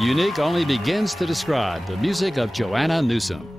Unique only begins to describe the music of Joanna Newsom.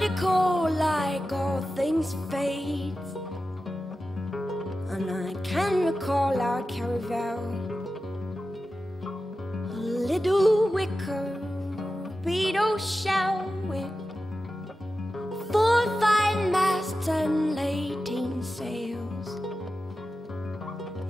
The like all things, fades. And I can recall our caravel, a little wicker beetle shell with four fine masts and lateen sails.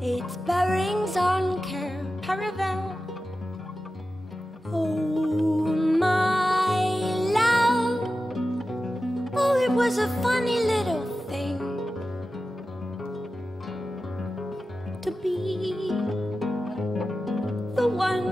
Its bearings on Car- Caravel. Was a funny little thing to be the one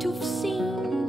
to seen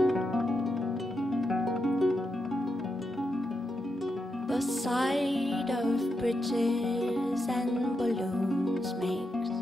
the sight of bridges and balloons makes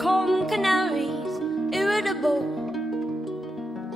calm canaries irritable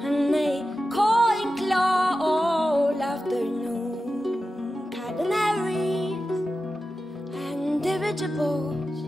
and they dirigibles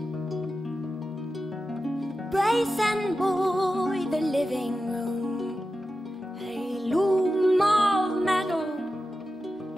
brace and buoy the living room. A loom of metal,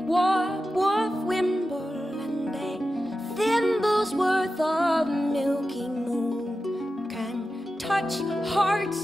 warp, wharf, wimble, and a thimble's worth of milky moon can touch hearts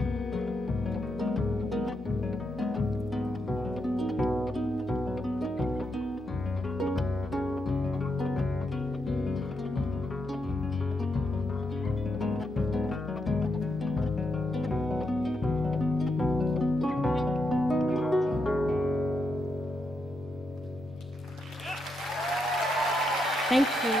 Thank you.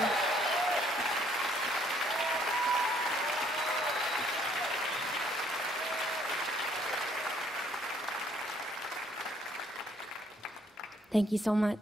Thank you so much.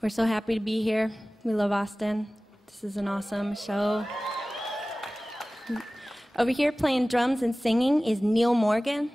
We're so happy to be here. We love Austin. This is an awesome show. Over here playing drums and singing is Neal Morgan.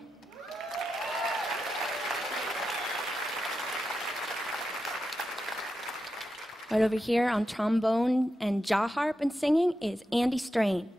Right over here on trombone and jaw harp and singing is Andy Strain.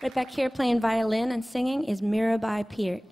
Right back here playing violin and singing is Mirabai Peart.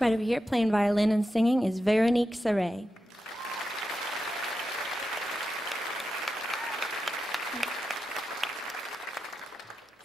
Right over here playing violin and singing is Veronique Serret.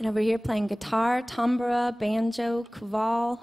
And over here playing guitar, tambura, banjo, kaval,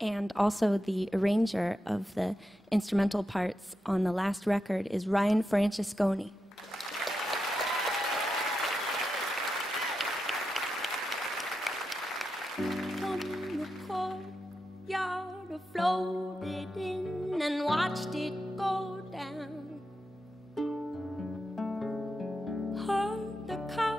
and also the arranger of the instrumental parts on the last record is Ryan Francesconi.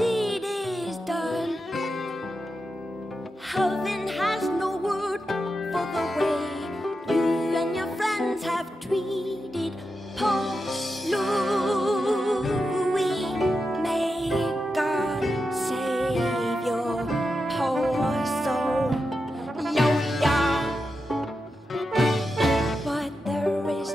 And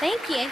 Thank you.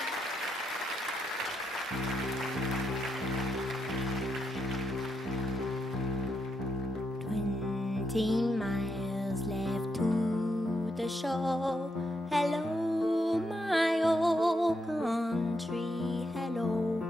Twenty miles left to the shore. Hello, my old country. Hello.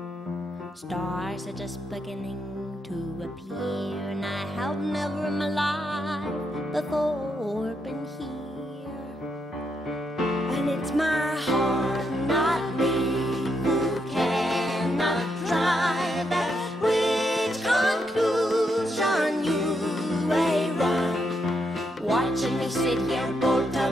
Stars are just beginning to appear, and I have never in my life before been here.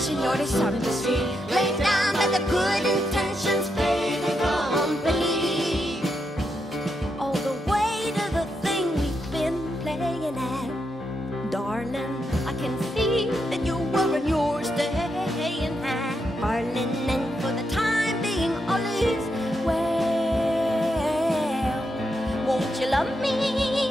she noticed something. She laid down by the good and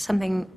something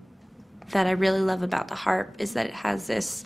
that I really love about the harp is that it has this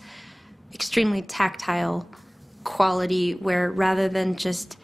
extremely tactile quality where rather than just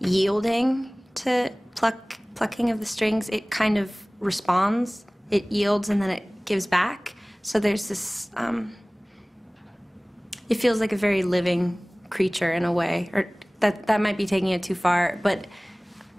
yielding to pluck plucking of the strings, it kind of responds. It yields and then it gives back. So there's this. Um, it feels like a very living creature in a way, or that that might be taking it too far, but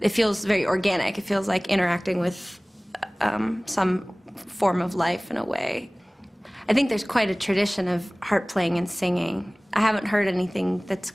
it feels very organic. It feels like interacting with um, some form of life in a way. I think there's quite a tradition of harp playing and singing. I haven't heard anything that's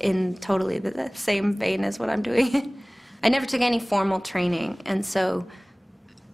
in totally the, the same vein as what I'm doing. I never took any formal training, and so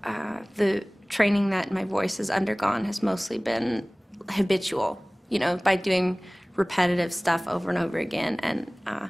uh, the training that my voice has undergone has mostly been habitual, you know, by doing repetitive stuff over and over again and uh,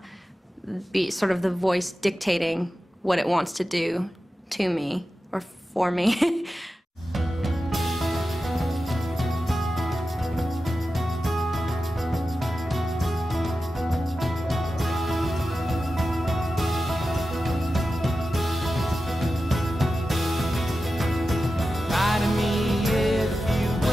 be sort of the voice dictating what it wants to do to me or for me.